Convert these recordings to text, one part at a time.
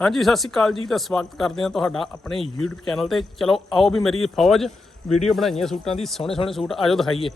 ਹਾਂਜੀ, ਸਤਿ ਸ਼੍ਰੀ ਅਕਾਲ ਜੀ ਦਾ ਸਵਾਗਤ ਕਰਦੇ ਹਾਂ ਤੁਹਾਡਾ ਆਪਣੇ YouTube ਚੈਨਲ ਤੇ। ਚਲੋ, ਆਓ ਵੀ ਮੇਰੀ ਫੌਜ ਵੀਡੀਓ ਬਣਾਈਏ ਸੂਟਾਂ ਦੀ ਸੋਹਣੇ ਸੋਹਣੇ ਸੂਟ ਆਜੋ ਦਿਖਾਈਏ।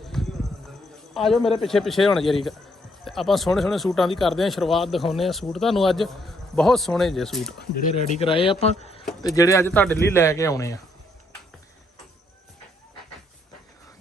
ਆਜੋ ਮੇਰੇ ਪਿੱਛੇ ਪਿੱਛੇ ਹੁਣ ਜਰੀ ਤੇ ਆਪਾਂ ਸੋਹਣੇ ਸੋਹਣੇ ਸੂਟਾਂ ਦੀ ਕਰਦੇ ਹਾਂ, ਸ਼ੁਰੂਆਤ ਦਿਖਾਉਂਦੇ ਹਾਂ ਸੂਟ ਤੁਹਾਨੂੰ। ਅੱਜ ਬਹੁਤ ਸੋਹਣੇ ਜੇ ਸੂਟ, ਜਿਹੜੇ ਰੈਡੀ ਕਰਾਏ ਆਪਾਂ ਤੇ ਜਿਹੜੇ ਅੱਜ ਤੁਹਾਡੇ ਲਈ ਲੈ ਕੇ ਆਉਣੇ ਆ।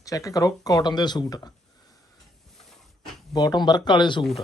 ਚੈੱਕ ਕਰੋ ਕਾਟਨ ਦੇ ਸੂਟ। ਬਾਟਮ ਵਰਕ ਵਾਲੇ ਸੂਟ।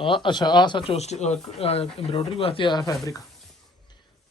ਆ, ਅੱਛਾ, ਆ ਸੱਚੋ ਐਮਬ੍ਰੋਇਡਰੀ ਵਾਸਤੇ ਆ ਫੈਬਰਿਕ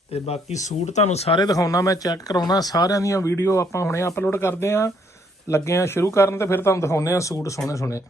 ਤੇ ਬਾਕੀ ਸੂਟ ਤੁਹਾਨੂੰ ਸਾਰੇ ਦਿਖਾਉਣਾ, ਮੈਂ ਚੈੱਕ ਕਰਾਉਣਾ, ਸਾਰਿਆਂ ਦੀਆਂ ਵੀਡੀਓ ਆਪਾਂ ਹੁਣੇ ਅਪਲੋਡ ਕਰਦੇ ਆ, ਲੱਗੇ ਆ ਸ਼ੁਰੂ ਕਰਨ ਤੇ ਫਿਰ ਤੁਹਾਨੂੰ ਦਿਖਾਉਨੇ ਆ ਸੂਟ ਸੋਹਣੇ ਸੋਹਣੇ।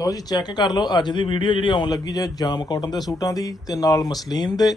ਲਓ ਜੀ ਚੈੱਕ ਕਰ ਲਓ, ਅੱਜ ਦੀ ਵੀਡੀਓ ਜਿਹੜੀ ਆਉਣ ਲੱਗੀ ਜੇ ਜਾਮ ਕਾਟਨ ਦੇ ਸੂਟਾਂ ਦੀ ਤੇ ਨਾਲ ਮਸਲੀਨ ਦੇ,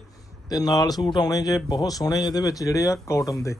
ਤੇ ਨਾਲ ਸੂਟ ਆਉਣੇ ਜੇ ਬਹੁਤ ਸੋਹਣੇ ਇਹਦੇ ਵਿੱਚ ਜਿਹੜੇ ਆ ਕਾਟਨ ਦੇ।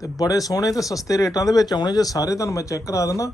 ਤੇ ਬੜੇ ਸੋਹਣੇ ਤੇ ਸਸਤੇ ਰੇਟਾਂ ਦੇ ਵਿੱਚ ਆਉਣੇ ਜੇ, ਸਾਰੇ ਤੁਹਾਨੂੰ ਮੈਂ ਚੈੱਕ ਕਰਾ ਦਿੰਦਾ।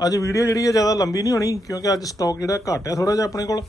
ਅੱਜ ਵੀਡੀਓ ਜਿਹੜੀ ਹੈ ਜ਼ਿਆਦਾ ਲੰਬੀ ਨਹੀਂ ਹੋਣੀ, ਕਿਉਂਕਿ ਅੱਜ ਸਟਾਕ ਜਿਹੜਾ ਘੱਟ ਹੈ ਥੋੜਾ ਜਿਹਾ ਆਪਣੇ ਕੋਲ।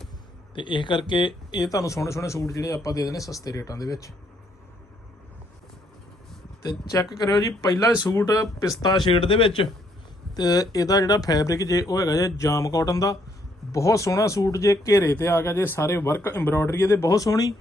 ਤੇ ਇਸ ਕਰਕੇ ਇਹ ਤੁਹਾਨੂੰ ਸੋਹਣੇ ਸੋਹਣੇ ਸੂਟ ਜਿਹੜੇ ਆਪਾਂ ਦੇ ਦੇਣੇ ਸਸਤੇ ਰੇਟਾਂ ਦੇ ਵਿੱਚ। ਤੇ ਚੈੱਕ ਕਰਿਓ ਜੀ, ਪਹਿਲਾ ਸੂਟ ਪਿਸਤਾ ਸ਼ੇਡ ਦੇ ਵਿੱਚ। ਤੇ ਇਹਦਾ ਜਿਹੜਾ ਫੈਬਰਿਕ ਜੇ ਉਹ ਹੈਗਾ ਜੇ ਜਾਮ ਕਾਟਨ ਦਾ, ਬਹੁਤ ਸੋਹਣਾ ਸੂਟ ਜੇ ਘੇਰੇ ਤੇ ਆ ਗਿਆ ਜੇ, ਸਾਰੇ ਵਰਕ ਐਮਬ੍ਰੋਇਡਰੀ ਇਹਦੇ ਬਹੁਤ ਸੋਹਣੀ।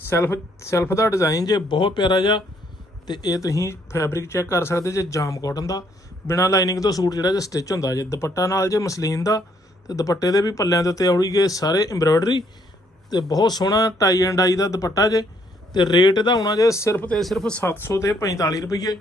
ਸੈਲਫ ਸੈਲਫ ਦਾ ਡਿਜ਼ਾਈਨ ਜੇ ਬਹੁਤ ਪਿਆਰਾ ਜਿਹਾ, ਤੇ ਇਹ ਤੁਸੀਂ ਫੈਬਰਿਕ ਚੈੱਕ ਕਰ ਸਕਦੇ ਜੇ ਜਾਮ ਕਾਟਨ ਦਾ। ਬਿਨਾ ਲਾਈਨਿੰਗ ਤੋਂ ਸੂਟ ਜਿਹੜਾ ਜੇ ਸਟਿਚ ਹੁੰਦਾ, ਜੇ ਦੁਪੱਟਾ ਨਾਲ ਜੇ ਮਸਲੀਨ ਦਾ, ਤੇ ਦੁਪੱਟੇ ਦੇ ਵੀ ਪੱਲਿਆਂ ਦੇ ਉੱਤੇ ਆਉਣਗੇ ਸਾਰੇ ਐਮਬ੍ਰੋਇਡਰੀ ਤੇ ਬਹੁਤ ਸੋਹਣਾ ਟਾਈ ਐਂਡ ਆਈ ਦਾ ਦੁਪੱਟਾ ਜੇ, ਤੇ ਰੇਟ ਇਹਦਾ ਹੋਣਾ ਜੇ ਸਿਰਫ ਤੇ ਸਿਰਫ 700 ਤੇ 45 ਰੁਪਏ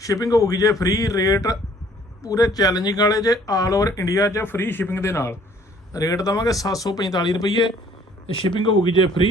ਸ਼ਿਪਿੰਗ ਹੋਊਗੀ ਜੇ ਫ੍ਰੀ ਰੇਟ ਪੂਰੇ ਚੈਲੰਜਿੰਗ ਵਾਲੇ ਜੇ ਆਲ ਓਵਰ ਇੰਡੀਆ 'ਚ ਫ੍ਰੀ ਸ਼ਿਪਿੰਗ ਦੇ ਨਾਲ। ਰੇਟ ਦਵਾਂਗੇ 745 ਰੁਪਏ ਤੇ ਸ਼ਿਪਿੰਗ ਹੋਊਗੀ ਜੇ ਫ੍ਰੀ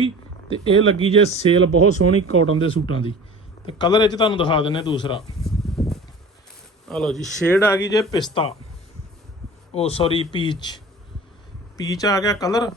ਤੇ ਇਹ ਲੱਗੀ ਜੇ ਸੇਲ ਬਹੁਤ ਸੋਹਣੀ ਕਾਟਨ ਦੇ ਸੂਟਾਂ ਦੀ। ਤੇ ਕਲਰ 'ਚ ਤੁਹਾਨੂੰ ਦਿਖਾ ਦਿੰਨੇ ਦੂਸਰਾ। ਆ ਲਓ ਜੀ ਸ਼ੇਡ ਆ ਗਈ ਜੇ ਪਿਸਤਾ। ਉਹ ਸੌਰੀ ਪੀਚ ਪੀਚ ਆ ਗਿਆ ਕਲਰ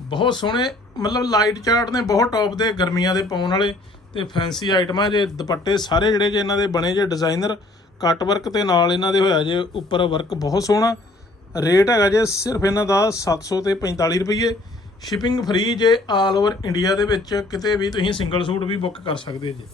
ਬਹੁਤ ਸੋਹਣੇ, ਮਤਲਬ ਲਾਈਟ ਚਾਰਟ ਨੇ ਬਹੁਤ ਟੌਪ ਦੇ ਗਰਮੀਆਂ ਦੇ ਪਾਉਣ ਵਾਲੇ ਤੇ ਫੈਂਸੀ ਆਈਟਮਾਂ ਜੇ, ਦੁਪੱਟੇ ਸਾਰੇ ਜਿਹੜੇ ਜੇ ਇਹਨਾਂ ਦੇ ਬਣੇ ਜੇ ਡਿਜ਼ਾਈਨਰ ਕੱਟ ਵਰਕ ਤੇ ਨਾਲ ਇਹਨਾਂ ਦੇ ਹੋਇਆ ਜੇ, ਉੱਪਰ ਵਰਕ ਬਹੁਤ ਸੋਹਣਾ। ਰੇਟ ਹੈਗਾ ਜੇ ਸਿਰਫ ਇਹਨਾਂ ਦਾ 700 ਤੇ 45 ਰੁਪਏ ਸ਼ਿਪਿੰਗ ਫ੍ਰੀ ਜੇ ਆਲ ਓਵਰ ਇੰਡੀਆ ਦੇ ਵਿੱਚ ਕਿਤੇ ਵੀ ਤੁਸੀਂ ਸਿੰਗਲ ਸੂਟ ਵੀ ਬੁੱਕ ਕਰ ਸਕਦੇ ਜੇ।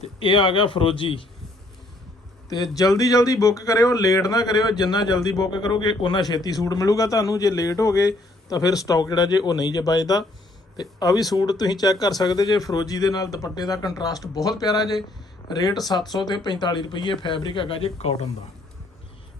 ਤੇ ਇਹ ਆ ਗਿਆ ਫਰੋਜੀ ਤੇ ਜਲਦੀ ਜਲਦੀ ਬੁੱਕ ਕਰਿਓ, ਲੇਟ ਨਾ ਕਰਿਓ, ਜਿੰਨਾ ਜਲਦੀ ਬੁੱਕ ਕਰੋਗੇ ਉਹਨਾਂ ਛੇਤੀ ਸੂਟ ਮਿਲੂਗਾ ਤੁਹਾਨੂੰ। ਜੇ ਲੇਟ ਹੋ ਗਏ, ਤਾਂ ਫਿਰ ਸਟਾਕ ਜਿਹੜਾ ਜੇ ਉਹ ਨਹੀਂ ਜੇ ਬਚਦਾ। ਤੇ ਆ ਵੀ ਸੂਟ ਤੁਸੀਂ ਚੈੱਕ ਕਰ ਸਕਦੇ ਜੇ ਫਰੋਜੀ ਦੇ ਨਾਲ ਦੁਪੱਟੇ ਦਾ ਕੰਟਰਾਸਟ ਬਹੁਤ ਪਿਆਰਾ ਜੇ। ਰੇਟ 700 ਤੇ 45 ਰੁਪਏ ਫੈਬਰਿਕ ਹੈਗਾ ਜੇ ਕਾਟਨ ਦਾ।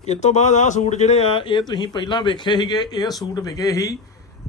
ਇਸ ਤੋਂ ਬਾਅਦ ਆ ਸੂਟ ਜਿਹੜੇ ਆ, ਇਹ ਤੁਸੀਂ ਪਹਿਲਾਂ ਵੇਖੇ ਸੀਗੇ, ਇਹ ਸੂਟ ਵਿਕੇ ਸੀ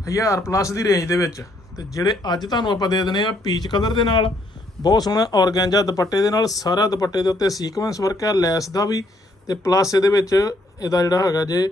1000 ਪਲੱਸ ਦੀ ਰੇਂਜ ਦੇ ਵਿੱਚ। ਤੇ ਜਿਹੜੇ ਅੱਜ ਤੁਹਾਨੂੰ ਆਪਾਂ ਦੇ ਦਨੇ ਆ ਪੀਚ ਕਲਰ ਦੇ ਨਾਲ। ਬਹੁਤ ਸੋਹਣਾ ਔਰਗੈਂਜਾ ਦੁਪੱਟੇ ਦੇ ਨਾਲ, ਸਾਰਾ ਦੁਪੱਟੇ ਦੇ ਉੱਤੇ ਸੀਕੁਐਂਸ ਵਰਕ ਹੈ ਲੈਸ ਦਾ ਵੀ, ਤੇ ਪਲੱਸ ਇਹਦੇ ਵਿੱਚ ਇਹਦਾ ਜਿਹੜਾ ਹੈਗਾ ਜੇ,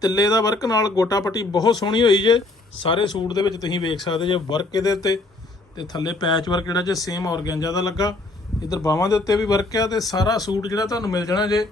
ਤਿੱਲੇ ਦਾ ਵਰਕ ਨਾਲ ਗੋਟਾ ਪੱਟੀ ਬਹੁਤ ਸੋਹਣੀ ਹੋਈ ਜੇ, ਸਾਰੇ ਸੂਟ ਦੇ ਵਿੱਚ ਤੁਸੀਂ ਵੇਖ ਸਕਦੇ ਜੇ ਵਰਕ ਇਹਦੇ ਉੱਤੇ, ਤੇ ਥੱਲੇ ਪੈਚ ਵਰਕ ਜਿਹੜਾ ਜੇ ਸੇਮ ਔਰਗੈਂਜਾ ਦਾ ਲੱਗਾ, ਇਧਰ ਬਾਹਾਂ ਦੇ ਉੱਤੇ ਵੀ ਵਰਕ ਆ, ਤੇ ਸਾਰਾ ਸੂਟ ਜਿਹੜਾ ਤੁਹਾਨੂੰ ਮਿਲ ਜਾਣਾ ਜੇ,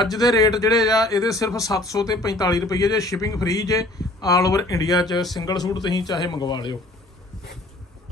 ਅੱਜ ਦੇ ਰੇਟ ਜਿਹੜੇ ਆ, ਇਹਦੇ ਸਿਰਫ 700 ਤੇ 45 ਰੁਪਏ ਜੇ ਸ਼ਿਪਿੰਗ ਫ੍ਰੀ ਜੇ ਆਲ ਓਵਰ ਇੰਡੀਆ 'ਚ ਸਿੰਗਲ ਸੂਟ ਤੁਸੀਂ ਚਾਹੇ ਮੰਗਵਾ ਲਿਓ।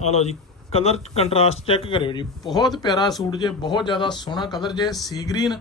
ਆ ਲਓ ਜੀ ਕਲਰ ਕੰਟਰਾਸਟ ਚੈੱਕ ਕਰਿਓ ਜੀ। ਬਹੁਤ ਪਿਆਰਾ ਸੂਟ ਜੇ, ਬਹੁਤ ਜ਼ਿਆਦਾ ਸੋਹਣਾ ਕਲਰ ਜੇ ਸੀ ਗ੍ਰੀਨ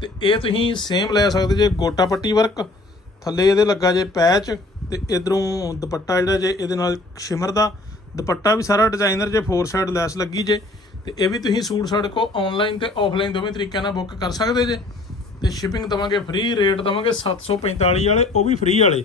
ਤੇ ਇਹ ਤੁਸੀਂ ਸੇਮ ਲੈ ਸਕਦੇ ਜੇ ਗੋਟਾ ਪੱਟੀ ਵਰਕ ਥੱਲੇ ਇਹਦੇ ਲੱਗਾ ਜੇ ਪੈਚ ਤੇ ਇਧਰੋਂ ਦੁਪੱਟਾ ਜਿਹੜਾ ਜੇ ਇਹਦੇ ਨਾਲ ਸ਼ਿਮਰ ਦਾ, ਦੁਪੱਟਾ ਵੀ ਸਾਰਾ ਡਿਜ਼ਾਈਨਰ ਜੇ ਫੋਰ ਸਾਈਡ ਲੈਸ ਲੱਗੀ ਜੇ। ਤੇ ਇਹ ਵੀ ਤੁਸੀਂ ਸੂਟ ਸਾਡੇ ਕੋ ਆਨਲਾਈਨ ਤੇ ਆਫਲਾਈਨ ਦੋਵੇਂ ਤਰੀਕਿਆਂ ਨਾਲ ਬੁੱਕ ਕਰ ਸਕਦੇ ਜੇ। ਤੇ ਸ਼ਿਪਿੰਗ ਦਵਾਂਗੇ ਫ੍ਰੀ ਰੇਟ ਦਵਾਂਗੇ 745 ਵਾਲੇ, ਉਹ ਵੀ ਫ੍ਰੀ ਵਾਲੇ।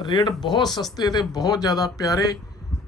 ਰੇਟ ਬਹੁਤ ਸਸਤੇ ਤੇ ਬਹੁਤ ਜ਼ਿਆਦਾ ਪਿਆਰੇ।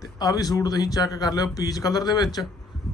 ਤੇ ਆ ਵੀ ਸੂਟ ਤੁਸੀਂ ਚੈੱਕ ਕਰ ਲਿਓ ਪੀਚ ਕਲਰ ਦੇ ਵਿੱਚ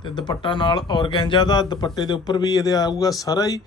ਤੇ ਦੁਪੱਟਾ ਨਾਲ ਔਰਗੈਂਜਾ ਦਾ, ਦੁਪੱਟੇ ਦੇ ਉੱਪਰ ਵੀ ਇਹਦੇ ਆਊਗਾ ਸਾਰਾ ਹੀ।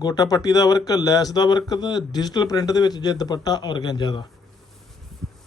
ਗੋਟਾ ਪੱਟੀ ਦਾ ਵਰਕ ਲੈਸ ਦਾ ਵਰਕ ਤੇ ਡਿਜੀਟਲ ਪ੍ਰਿੰਟ ਦੇ ਵਿੱਚ ਜੇ ਦੁਪੱਟਾ ਔਰਗੈਂਜਾ ਦਾ।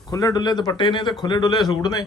ਖੁੱਲੇ ਡੁੱਲੇ ਦੁਪੱਟੇ ਨੇ ਤੇ ਖੁੱਲੇ ਡੁੱਲੇ ਸੂਟ ਨੇ।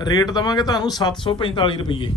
ਰੇਟ ਦਵਾਂਗੇ ਤੁਹਾਨੂੰ 745 ਰੁਪਏ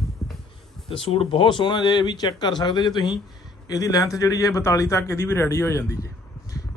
ਤੇ ਸੂਟ ਬਹੁਤ ਸੋਹਣਾ ਜੇ ਇਹ ਵੀ ਚੈੱਕ ਕਰ ਸਕਦੇ ਜੇ ਤੁਸੀਂ, ਇਹਦੀ ਲੈਂਥ ਜਿਹੜੀ ਜੇ 42 ਤੱਕ ਇਹਦੀ ਵੀ ਰੈਡੀ ਹੋ ਜਾਂਦੀ ਜੇ।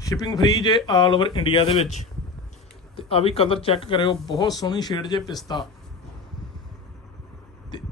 ਸ਼ਿਪਿੰਗ ਫ੍ਰੀ ਜੇ ਆਲ ਓਵਰ ਇੰਡੀਆ ਦੇ ਵਿੱਚ। ਤੇ ਆ ਵੀ ਕਲਰ ਚੈੱਕ ਕਰਿਓ, ਬਹੁਤ ਸੋਹਣੀ ਸ਼ੇਡ ਜੇ ਪਿਸਤਾ।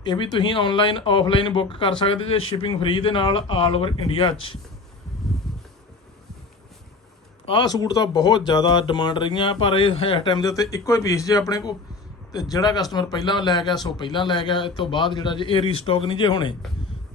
ਇਹ ਵੀ ਤੁਸੀਂ ਆਨਲਾਈਨ ਆਫਲਾਈਨ ਬੁੱਕ ਕਰ ਸਕਦੇ ਜੇ ਸ਼ਿਪਿੰਗ ਫ੍ਰੀ ਦੇ ਨਾਲ ਆਲ ਓਵਰ ਇੰਡੀਆ 'ਚ। ਆਹ ਸੂਟ ਤਾਂ ਬਹੁਤ ਜ਼ਿਆਦਾ ਡਿਮਾਂਡ ਰਹੀਆਂ, ਪਰ ਇਹ ਇਸ ਟਾਈਮ ਦੇ ਉੱਤੇ ਇੱਕੋ ਹੀ ਪੀਸ ਜੇ ਆਪਣੇ ਕੋਲ। ਤੇ ਜਿਹੜਾ ਕਸਟਮਰ ਪਹਿਲਾਂ ਲੈ ਗਿਆ, ਸੋ ਪਹਿਲਾਂ ਲੈ ਗਿਆ ਇਸ ਤੋਂ ਬਾਅਦ ਜਿਹੜਾ ਜੇ ਇਹ ਰੀਸਟਾਕ ਨਹੀਂ ਜੇ ਹੋਣੇ,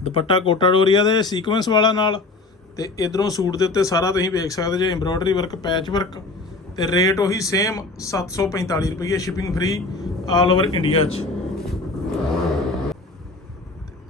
ਦੁਪੱਟਾ ਕੋਟਾ ਡੋਰੀਆ ਦੇ ਸੀਕੁਐਂਸ ਵਾਲਾ ਨਾਲ। ਤੇ ਇਧਰੋਂ ਸੂਟ ਦੇ ਉੱਤੇ ਸਾਰਾ ਤੁਸੀਂ ਵੇਖ ਸਕਦੇ ਜੇ ਐਮਬ੍ਰੋਇਡਰੀ ਵਰਕ ਪੈਚ ਵਰਕ ਤੇ ਰੇਟ ਉਹੀ ਸੇਮ 745 ਰੁਪਏ shipping free all over India 'ਚ।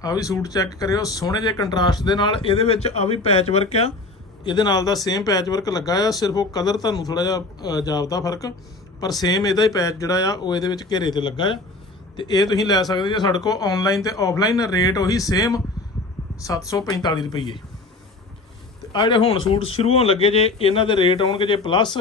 ਆ ਵੀ ਸੂਟ ਚੈੱਕ ਕਰਿਓ, ਸੋਹਣੇ ਜਿਹੇ ਕੰਟਰਾਸਟ ਦੇ ਨਾਲ, ਇਹਦੇ ਵਿੱਚ ਆ ਵੀ ਪੈਚ ਵਰਕ ਆ। ਇਹਦੇ ਨਾਲ ਦਾ ਸੇਮ ਪੈਚ ਵਰਕ ਲੱਗਾ ਆ, ਸਿਰਫ ਉਹ ਕਲਰ ਤੁਹਾਨੂੰ ਥੋੜਾ ਜਿਹਾ ਜਾਪਦਾ ਫ਼ਰਕ। ਪਰ ਸੇਮ ਇਹਦਾ ਹੀ ਪੈਚ ਜਿਹੜਾ ਆ, ਉਹ ਇਹਦੇ ਵਿੱਚ ਘੇਰੇ ਤੇ ਲੱਗਾ ਆ। ਤੇ ਇਹ ਤੁਸੀਂ ਲੈ ਸਕਦੇ ਜੇ ਸਾਡੇ ਕੋਲ ਆਨਲਾਈਨ ਤੇ ਆਫਲਾਈਨ ਰੇਟ ਉਹੀ ਸੇਮ 745 ਰੁਪਏ ਤੇ ਆ ਜਿਹੜੇ ਹੁਣ ਸੂਟ ਸ਼ੁਰੂ ਹੋਣ ਲੱਗੇ ਜੇ, ਇਹਨਾਂ ਦੇ ਰੇਟ ਆਉਣਗੇ ਜੇ ਪਲੱਸ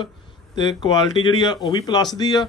ਤੇ ਕੁਆਲਿਟੀ ਜਿਹੜੀ ਆ, ਉਹ ਵੀ ਪਲੱਸ ਦੀ ਆ,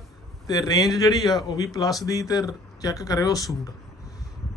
ਤੇ ਰੇਂਜ ਜਿਹੜੀ ਆ, ਉਹ ਵੀ ਪਲੱਸ ਦੀ, ਤੇ ਚੈੱਕ ਕਰਿਓ ਸੂਟ।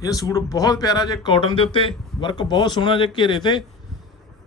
ਇਹ ਸੂਟ ਬਹੁਤ ਪਿਆਰਾ ਜੇ ਕਾਟਨ ਦੇ ਉੱਤੇ ਵਰਕ ਬਹੁਤ ਸੋਹਣਾ ਜੇ ਘੇਰੇ ਤੇ।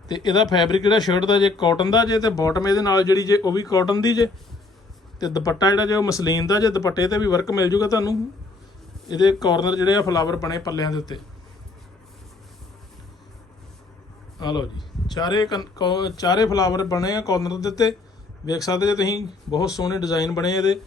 ਤੇ ਇਹਦਾ ਫੈਬਰਿਕ ਜਿਹੜਾ ਸ਼ਰਟ ਦਾ ਜੇ ਕਾਟਨ ਦਾ ਜੇ ਤੇ ਬਾਟਮ ਇਹਦੇ ਨਾਲ ਜਿਹੜੀ ਜੇ ਉਹ ਵੀ ਕਾਟਨ ਦੀ ਜੇ। ਤੇ ਦੁਪੱਟਾ ਜਿਹੜਾ ਜੇ ਉਹ ਮਸਲੀਨ ਦਾ ਜੇ, ਦੁਪੱਟੇ ਤੇ ਵੀ ਵਰਕ ਮਿਲ ਜੂਗਾ ਤੁਹਾਨੂੰ। ਇਹਦੇ ਕਾਰਨਰ ਜਿਹੜੇ ਆ ਫਲਾਵਰ ਬਣੇ ਪੱਲਿਆਂ ਦੇ ਉੱਤੇ। ਆ ਲਓ ਜੀ, ਚਾਰੇ ਕਨ- ਚਾਰੇ ਫਲਾਵਰ ਬਣੇ ਆ ਕਾਰਨਰ ਦੇ ਉੱਤੇ। ਵੇਖ ਸਕਦੇ ਜੇ ਤੁਸੀਂ, ਬਹੁਤ ਸੋਹਣੇ ਡਿਜ਼ਾਈਨ ਬਣੇ ਇਹਦੇ।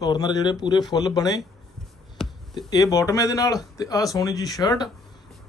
ਕਾਰਨਰ ਜਿਹੜੇ ਪੂਰੇ ਫੁੱਲ ਬਣੇ। ਤੇ ਇਹ ਬਾਟਮ ਇਹਦੇ ਨਾਲ, ਤੇ ਆ ਸੋਹਣੀ ਜੀ ਸ਼ਰਟ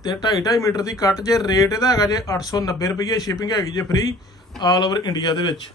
ਤੇ 2.5 ਮੀਟਰ ਦੀ ਕੱਟ ਜੇ ਰੇਟ ਇਹਦਾ ਹੈਗਾ ਜੇ 890 ਰੁਪਏ ਸ਼ਿਪਿੰਗ ਹੈਗੀ ਜੇ ਫ੍ਰੀ ਆਲ ਓਵਰ ਇੰਡੀਆ ਦੇ ਵਿੱਚ।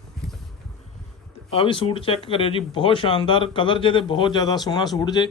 ਆ ਵੀ ਸੂਟ ਚੈੱਕ ਕਰਿਓ ਜੀ, ਬਹੁਤ ਸ਼ਾਨਦਾਰ ਕਲਰ ਜੇ ਤੇ ਬਹੁਤ ਜ਼ਿਆਦਾ ਸੋਹਣਾ ਸੂਟ ਜੇ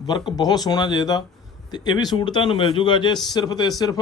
ਵਰਕ ਬਹੁਤ ਸੋਹਣਾ ਜੇ ਇਹਦਾ। ਤੇ ਇਹ ਵੀ ਸੂਟ ਤੁਹਾਨੂੰ ਮਿਲ ਜੂਗਾ ਜੇ ਸਿਰਫ ਤੇ ਸਿਰਫ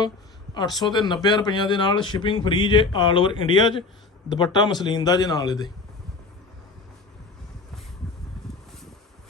800 ਤੇ 90 ਰੁਪਈਆਂ ਦੇ ਨਾਲ ਸ਼ਿਪਿੰਗ ਫ੍ਰੀ ਜੇ ਆਲ ਓਵਰ ਇੰਡੀਆ 'ਚ, ਦੁਪੱਟਾ ਮਸਲੀਨ ਦਾ ਜੇ ਨਾਲ ਇਹਦੇ।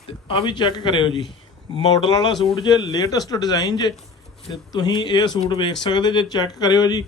ਤੇ ਆ ਵੀ ਚੈੱਕ ਕਰਿਓ ਜੀ। ਮਾਡਲ ਵਾਲਾ ਸੂਟ ਜੇ ਲੇਟੈਸਟ ਡਿਜ਼ਾਈਨ ਜੇ, ਤੇ ਤੁਸੀਂ ਇਹ ਸੂਟ ਵੇਖ ਸਕਦੇ ਜੇ ਚੈੱਕ ਕਰਿਓ ਜੀ।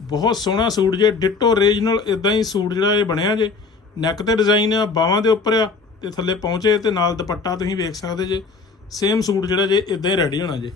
ਬਹੁਤ ਸੋਹਣਾ ਸੂਟ ਜੇ ਡਿਟੋ ਓਰੀਜਨਲ ਇਦਾਂ ਹੀ ਸੂਟ ਜਿਹੜਾ ਇਹ ਬਣਿਆ ਜੇ। ਨੈਕ ਤੇ ਡਿਜ਼ਾਈਨ ਆ, ਬਾਹਾਂ ਦੇ ਉੱਪਰ ਆ, ਤੇ ਥੱਲੇ ਪਹੁੰਚੇ ਤੇ ਨਾਲ ਦੁਪੱਟਾ ਤੁਸੀਂ ਵੇਖ ਸਕਦੇ ਜੇ। ਸੇਮ ਸੂਟ ਜਿਹੜਾ ਜੇ ਇਦਾਂ ਹੀ ਰੈਡੀ ਹੋਣਾ ਜੇ।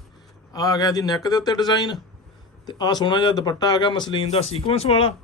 ਆ ਆ ਗਿਆ ਜੀ ਨੈਕ ਦੇ ਉੱਤੇ ਡਿਜ਼ਾਈਨ ਤੇ ਆ ਸੋਹਣਾ ਜਿਹਾ ਦੁਪੱਟਾ ਆ ਗਿਆ ਮਸਲੀਨ ਦਾ ਸੀਕੁਐਂਸ ਵਾਲਾ।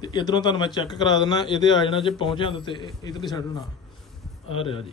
ਤੇ ਇਧਰੋਂ ਤੁਹਾਨੂੰ ਮੈਂ ਚੈੱਕ ਕਰਾ ਦਿੰਦਾ ਇਹਦੇ ਆ ਜਾਣਾ ਜੇ ਪਹੁੰਚਿਆ ਤੇ ਇਧਰਲੀ ਸਾਈਡ ਹੋਣਾ ਆ ਰਿਹਾ ਜੀ।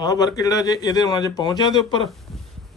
ਆਹ ਵਰਕ ਜਿਹੜਾ ਜੇ ਇਹਦੇ ਆਉਣਾ ਜੇ ਪਹੁੰਚਿਆ ਦੇ ਉੱਪਰ,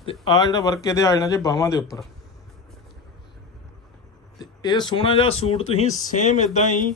ਤੇ ਆ ਜਿਹੜਾ ਵਰਕ ਇਹਦੇ ਆ ਜਾਣਾ ਜੇ ਬਾਹਾਂ ਦੇ ਉੱਪਰ। ਤੇ ਇਹ ਸੋਹਣਾ ਜਿਹਾ ਸੂਟ ਤੁਸੀਂ ਸੇਮ ਇਦਾਂ ਹੀ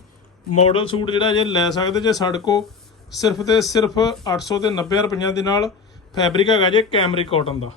ਮਾਡਲ ਸੂਟ ਜਿਹੜਾ ਜੇ ਲੈ ਸਕਦੇ ਜੇ ਸਾਡੇ ਕੋ ਸਿਰਫ ਤੇ ਸਿਰਫ 800 ਤੇ 90 ਰੁਪਈਆਂ ਦੇ ਨਾਲ ਫੈਬਰਿਕ ਹੈਗਾ ਜੇ ਕੈਮਰੀ ਕਾਟਨ ਦਾ।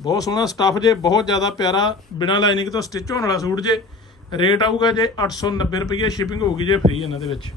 ਬਹੁਤ ਸੋਹਣਾ ਸਟੱਫ ਜੇ, ਬਹੁਤ ਜ਼ਿਆਦਾ ਪਿਆਰਾ, ਬਿਨਾ ਲਾਈਨਿੰਗ ਤੋਂ ਸਟਿਚ ਹੋਣ ਵਾਲਾ ਸੂਟ ਜੇ। ਰੇਟ ਆਊਗਾ ਜੇ 890 ਰੁਪਏ ਸ਼ਿਪਿੰਗ ਹੋਊਗੀ ਜੇ ਫ੍ਰੀ ਇਹਨਾਂ ਦੇ ਵਿੱਚ।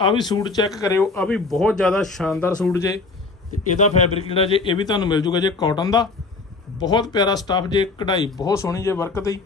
ਆ ਵੀ ਸੂਟ ਚੈੱਕ ਕਰਿਓ, ਆ ਵੀ ਬਹੁਤ ਜ਼ਿਆਦਾ ਸ਼ਾਨਦਾਰ ਸੂਟ ਜੇ। ਤੇ ਇਹਦਾ ਫੈਬਰਿਕ ਜਿਹੜਾ ਜੇ, ਇਹ ਵੀ ਤੁਹਾਨੂੰ ਮਿਲ ਜੂਗਾ ਜੇ ਕਾਟਨ ਦਾ। ਬਹੁਤ ਪਿਆਰਾ ਸਟਾਫ ਜੇ, ਕਢਾਈ ਬਹੁਤ ਸੋਹਣੀ ਜੇ ਵਰਕ ਦੀ।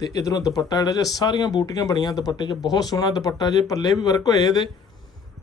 ਤੇ ਇਧਰੋਂ ਦੁਪੱਟਾ ਜਿਹੜਾ ਜੇ, ਸਾਰੀਆਂ ਬੂਟੀਆਂ ਬਣੀਆਂ ਦੁਪੱਟੇ 'ਚ ਬਹੁਤ ਸੋਹਣਾ ਦੁਪੱਟਾ ਜੇ, ਪੱਲੇ ਵੀ ਵਰਕ ਹੋਏ ਇਹਦੇ।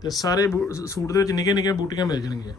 ਤੇ ਸਾਰੇ ਬੂ- ਸੂਟ ਦੇ ਵਿੱਚ ਨਿੱਕੀਆਂ ਨਿੱਕੀਆਂ ਬੂਟੀਆਂ ਮਿਲ ਜਾਣਗੀਆਂ।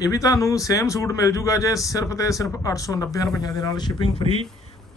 ਇਹ ਵੀ ਤੁਹਾਨੂੰ ਸੇਮ ਸੂਟ ਮਿਲ ਜੂਗਾ ਜੇ ਸਿਰਫ ਤੇ ਸਿਰਫ 890 ਰੁਪਈਆਂ ਦੇ ਨਾਲ shipping free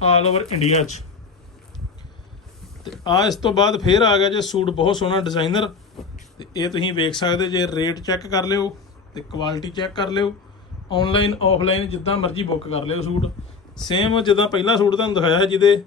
all over India 'ਚ। ਤੇ ਆ ਇਸ ਤੋਂ ਬਾਅਦ ਫੇਰ ਆ ਗਿਆ ਜੇ ਸੂਟ ਬਹੁਤ ਸੋਹਣਾ ਡਿਜ਼ਾਈਨਰ ਤੇ ਇਹ ਤੁਸੀਂ ਵੇਖ ਸਕਦੇ ਜੇ ਰੇਟ ਚੈੱਕ ਕਰ ਲਿਓ ਤੇ ਕੁਆਲਿਟੀ ਚੈੱਕ ਕਰ ਲਿਓ ਆਨਲਾਈਨ ਆਫਲਾਈਨ ਜਿੱਦਾਂ ਮਰਜ਼ੀ ਬੁੱਕ ਕਰ ਲਿਓ ਸੂਟ। ਸੇਮ ਜਿੱਦਾਂ ਪਹਿਲਾ ਸੂਟ ਤੁਹਾਨੂੰ ਦਿਖਾਇਆ ਹੈ ਜਿਹਦੇ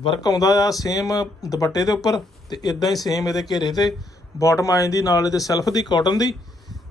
ਵਰਕ ਆਉਂਦਾ ਆ ਸੇਮ ਦੁਪੱਟੇ ਦੇ ਉੱਪਰ ਤੇ ਇਦਾਂ ਹੀ ਸੇਮ ਇਹਦੇ ਘੇਰੇ ਤੇ ਬਾਟਮ ਆ ਜਾਂਦੀ, ਨਾਲ ਇਹਦੇ ਸੈਲਫ ਦੀ ਕਾਟਨ ਦੀ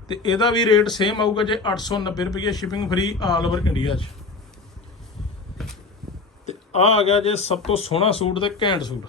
ਤੇ ਇਹਦਾ ਵੀ ਰੇਟ ਸੇਮ ਆਊਗਾ ਜੇ 890 ਰੁਪਏ shipping free all over India 'ਚ। ਤੇ ਆ ਆ ਗਿਆ ਜੇ ਸਭ ਤੋਂ ਸੋਹਣਾ ਸੂਟ ਤੇ ਘੈਂਟ ਸੂਟ।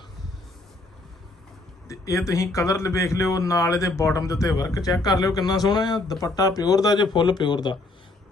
ਤੇ ਇਹ ਤੁਸੀਂ ਕਲਰ ਵੇਖ ਲਿਓ, ਨਾਲ ਇਹਦੇ ਬਾਟਮ ਦੇ ਉੱਤੇ ਵਰਕ ਚੈੱਕ ਕਰ ਲਿਓ, ਕਿੰਨਾ ਸੋਹਣਾ ਆ। ਦੁਪੱਟਾ ਪਿਓਰ ਦਾ ਜੇ ਫੁੱਲ ਪਿਓਰ ਦਾ।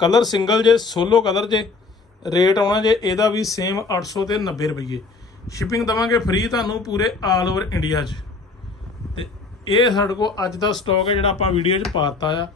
ਕਲਰ ਸਿੰਗਲ ਜੇ ਸੋਲੋ ਕਲਰ ਜੇ ਰੇਟ ਆਉਣਾ ਜੇ, ਇਹਦਾ ਵੀ ਸੇਮ 800 ਤੇ 90 ਰੁਪਏ ਸ਼ਿਪਿੰਗ ਦਵਾਂਗੇ ਫ੍ਰੀ ਤੁਹਾਨੂੰ ਪੂਰੇ ਆਲ ਓਵਰ ਇੰਡੀਆ 'ਚ। ਤੇ ਇਹ ਸਾਡੇ ਕੋਲ ਅੱਜ ਦਾ ਸਟਾਕ ਹੈ ਜਿਹੜਾ ਆਪਾਂ ਵੀਡੀਓ 'ਚ ਪਾਤਾ ਆ।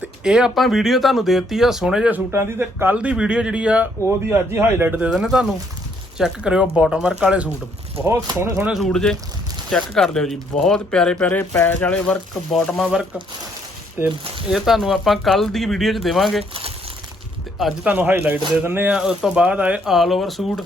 ਤੇ ਇਹ ਆਪਾਂ ਵੀਡੀਓ ਤੁਹਾਨੂੰ ਦੇਤੀ ਆ ਸੋਹਣੇ ਜਿਹੇ ਸੂਟਾਂ ਦੀ, ਤੇ ਕੱਲ ਦੀ ਵੀਡੀਓ ਜਿਹੜੀ ਆ, ਉਹਦੀ ਅੱਜ ਹੀ ਹਾਈਲਾਈਟ ਦੇ ਦਿੰਦੇ ਤੁਹਾਨੂੰ। ਚੈੱਕ ਕਰਿਓ ਬਾਟਮ ਵਰਕ ਵਾਲੇ ਸੂਟ। ਬਹੁਤ ਸੋਹਣੇ ਸੋਹਣੇ ਸੂਟ ਜੇ। ਚੈੱਕ ਕਰ ਲਿਓ ਜੀ। ਬਹੁਤ ਪਿਆਰੇ ਪਿਆਰੇ ਪੈਚ ਵਾਲੇ ਵਰਕ ਬਾਟਮਾਂ ਵਰਕ ਤੇ ਇਹ ਤੁਹਾਨੂੰ ਆਪਾਂ ਕੱਲ ਦੀ ਵੀਡੀਓ 'ਚ ਦੇਵਾਂਗੇ। ਤੇ ਅੱਜ ਤੁਹਾਨੂੰ ਹਾਈਲਾਈਟ ਦੇ ਦਿੰਨੇ ਆ। ਉਸ ਤੋਂ ਬਾਅਦ ਆਏ ਆਲ ਓਵਰ ਸੂਟ।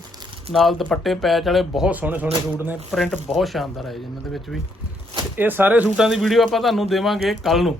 ਨਾਲ ਦੁਪੱਟੇ ਪੈਚ ਵਾਲੇ ਬਹੁਤ ਸੋਹਣੇ ਸੋਹਣੇ ਸੂਟ ਨੇ। ਪ੍ਰਿੰਟ ਬਹੁਤ ਸ਼ਾਨਦਾਰ ਆਏ ਜੀ ਇਹਨਾਂ ਦੇ ਵਿੱਚ ਵੀ। ਤੇ ਇਹ ਸਾਰੇ ਸੂਟਾਂ ਦੀ ਵੀਡੀਓ ਆਪਾਂ ਤੁਹਾਨੂੰ ਦੇਵਾਂਗੇ ਕੱਲ ਨੂੰ।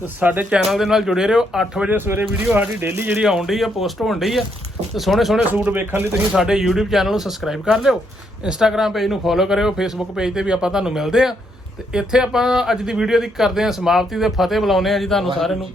ਤੇ ਸਾਡੇ ਚੈਨਲ ਦੇ ਨਾਲ ਜੁੜੇ ਰਹੋ। 8 ਵਜੇ ਸਵੇਰੇ ਵੀਡੀਓ ਸਾਡੀ ਡੇਲੀ ਜਿਹੜੀ ਆਉਣ ਡਈ ਆ ਪੋਸਟ ਹੋਣ ਡਈ ਆ। ਤੇ ਸੋਹਣੇ ਸੋਹਣੇ ਸੂਟ ਵੇਖਣ ਲਈ ਤੁਸੀਂ ਸਾਡੇ YouTube ਚੈਨਲ ਨੂੰ ਸਬਸਕ੍ਰਾਈਬ ਕਰ ਲਿਓ। Instagram ਪੇਜ ਨੂੰ ਫੋਲੋ ਕਰਿਓ Facebook ਪੇਜ ਤੇ ਵੀ ਆਪਾਂ ਤੁਹਾਨੂੰ ਮਿਲਦੇ ਆ। ਤੇ ਇੱਥੇ ਆਪਾਂ ਅੱਜ ਦੀ ਵੀਡੀਓ ਦੀ ਕਰਦੇ ਆ ਸਮਾਪਤੀ ਤੇ ਫਤਿਹ ਬੁਲਾਉਂਦੇ ਆ ਜੀ ਤੁਹਾਨੂੰ ਸਾਰਿਆਂ ਨੂੰ।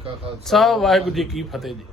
ਸਾ ਵਾਹਿਗੁਰੂ ਜੀ ਕੀ ਫਤਿਹ ਜੀ।